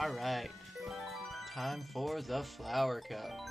Alright. Time for the Flower Cup.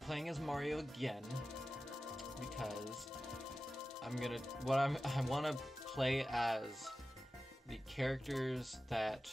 Playing as Mario again. Because I'm gonna what I'm I wanna play as the characters that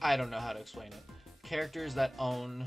I don't know how to explain it. Characters that own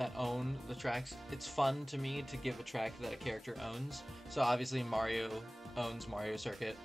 that own the tracks. It's fun to me to give a track that a character owns. So obviously Mario owns Mario Circuit.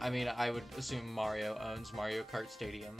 I mean, I would assume Mario owns Mario Kart Stadium.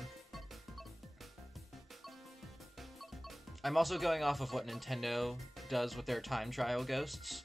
I'm also going off of what Nintendo does with their time trial ghosts,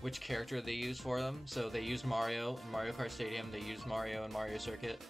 which character they use for them. So they use Mario in Mario Kart Stadium, they use Mario in Mario Circuit.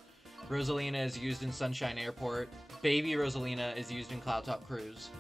Rosalina is used in Sunshine Airport. Baby Rosalina is used in Cloud Top Cruise.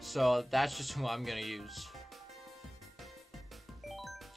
So that's just who I'm gonna use.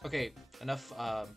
Okay, enough um,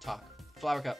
talk. Flower cup.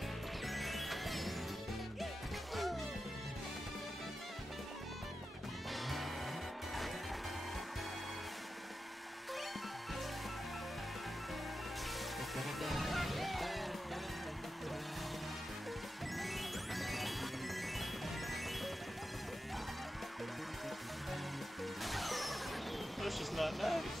That's just not nice.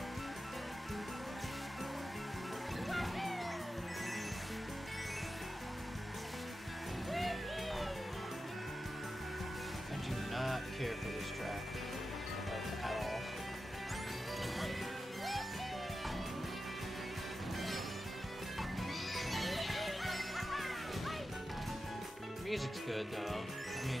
Music's good though. I mean,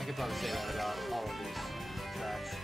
I could probably say that about all of these tracks.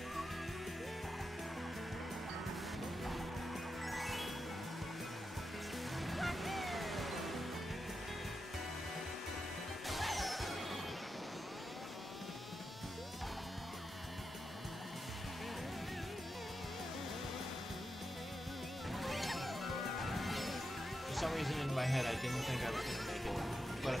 Some reason in my head I didn't think I was gonna make it, but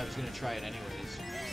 I was gonna try it anyways.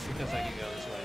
Just because I can go this way.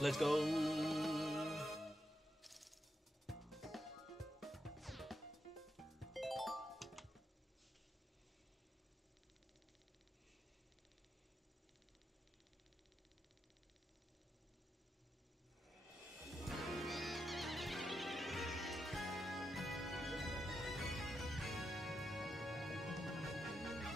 Let's go!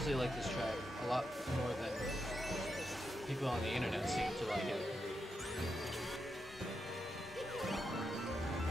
Actually like this track a lot more than people on the internet seem to like it.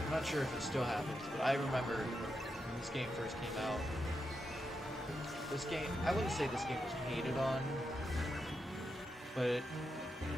I'm not sure if it still happens, but I remember when this game first came out. This game, I wouldn't say this game was hated on, but it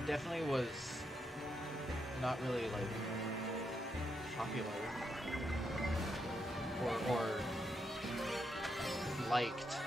definitely was not really like popular or, or liked.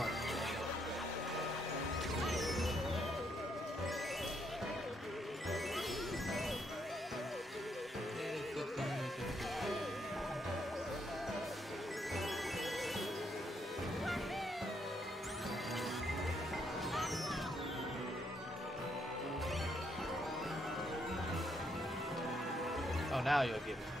Oh, now you'll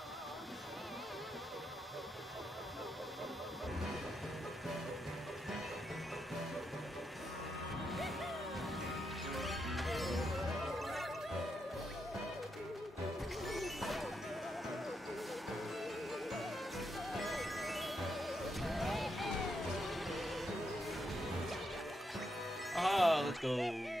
go.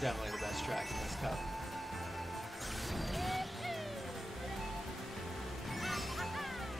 Definitely the best track in this cup.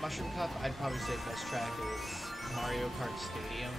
Mushroom Cup, I'd probably say best track is Mario Kart Stadium.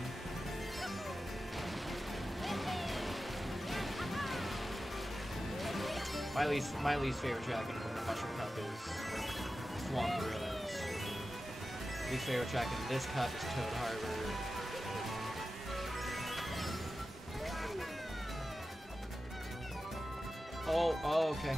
My least, my least favorite track in the Mushroom Cup is Thwomp Ruins. Least favorite track in this cup is Toad Harbor. Oh, oh, okay.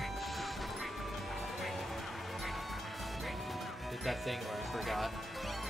Did that thing where I forgot,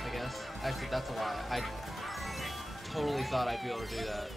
I guess. Actually, that's a lie. I totally thought I'd be able to do that.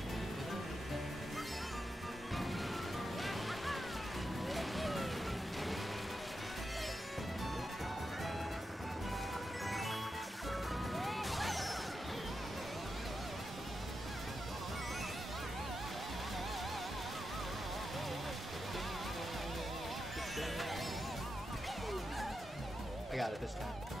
Got it this time.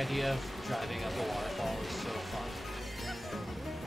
Idea of driving up a waterfall is so fun.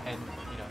And, you know,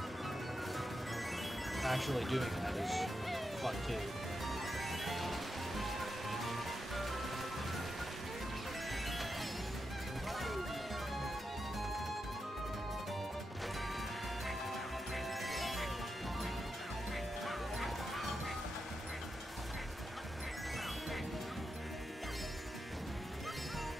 actually doing that is fun too.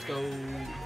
Let's go.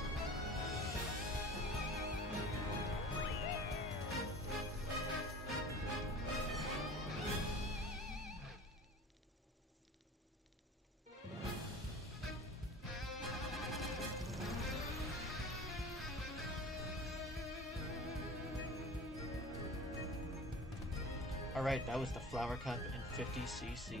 Alright, that was the Flower Cup in 50cc.